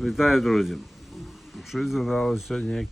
Вітаю, друзі. Щось згадало сьогодні, як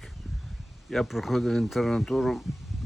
я проходив інтернатуру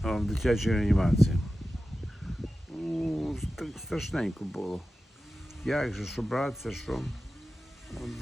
в дитячій реанімації. Ну, так страшненько було. Як же, що братися, що.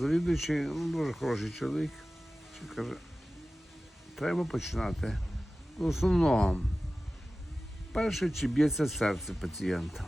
Завідуючий, ну, дуже хороший чоловік, що каже, треба починати. В основному, перше, чи б'ється серце пацієнта.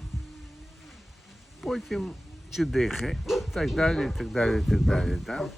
Потім чи дихає, і так далі, і так далі, і так далі. Так?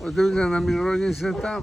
От дивіться на міжнародні свята.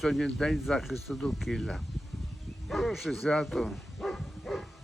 Сьогодні день захисту довкілля. Хороше свято,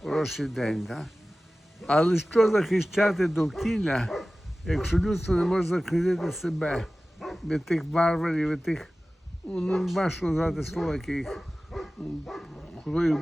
хороший день, так? Але що захищати довкілля, якщо людство не може захистити себе від тих варварів, від тих, ну, важко назвати слова, яких худої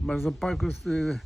мерзопакості,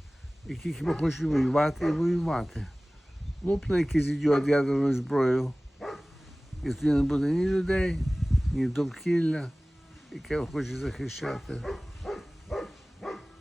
які хіба хочуть воювати і воювати. Лупне якийсь ідіот ядерною зброєю. І тоді не буде ні людей, ні довкілля, яке хоче захищати.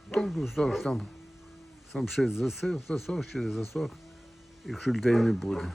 Толку з ж там сам шит засох, засох чи не засох, якщо людей не буде.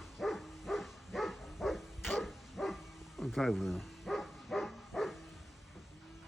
Отак буде.